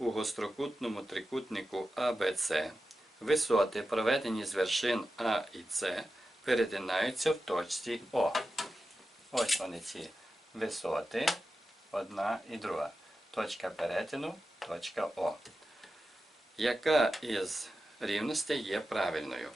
у гострокутному трикутнику АБЦ висоти, проведені з вершин А і С, перетинаються в точці О. Ось вони ці висоти, одна і друга. Точка перетину, точка О. Яка із рівностей є правильною?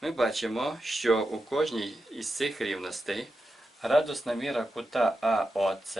Ми бачимо, що у кожній із цих рівностей градусна міра кута АОЦ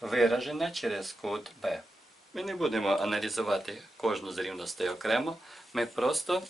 виражена через кут Б. Ми не будемо аналізувати кожну з рівностей окремо, ми просто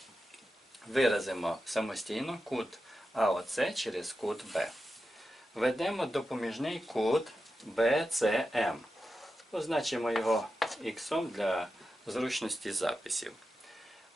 виразимо самостійно кут АОЦ через кут Б. Ведемо допоміжний кут BCM. Позначимо його Х для зручності записів.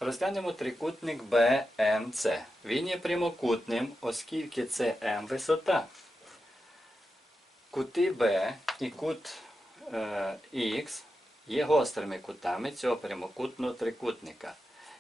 Розглянемо трикутник BMC. Він є прямокутним, оскільки це висота. Кути B і кут е, Х є гострими кутами цього прямокутного трикутника.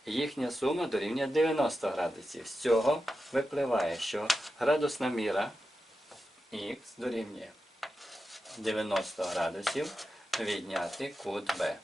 Їхня сума дорівнює 90 градусів. З цього випливає, що градусна міра Х дорівнює 90 градусів відняти кут Б.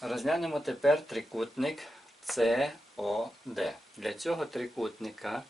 Розглянемо тепер трикутник COD. Для цього трикутника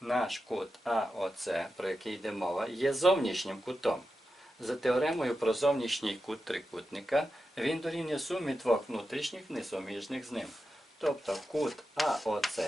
наш кут АОЦ, про який йде мова, є зовнішнім кутом. За теоремою про зовнішній кут трикутника він дорівнює сумі двох внутрішніх несуміжних з ним. Тобто кут АОЦ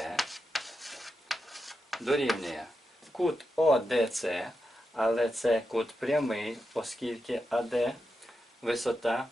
дорівнює кут ОДЦ, але це кут прямий, оскільки АД висота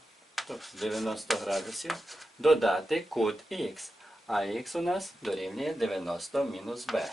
тобто 90 градусів, додати кут Х. А Х у нас дорівнює 90 мінус b.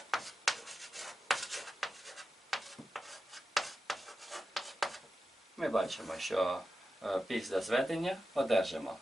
Ми бачимо, що е, після зведення одержимо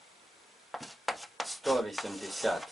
180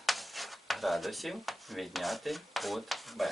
градусів відняти кут Б.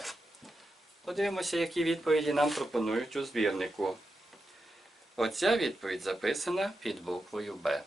Подивимося, які відповіді нам пропонують у збірнику. Оця відповідь записана під буквою Б.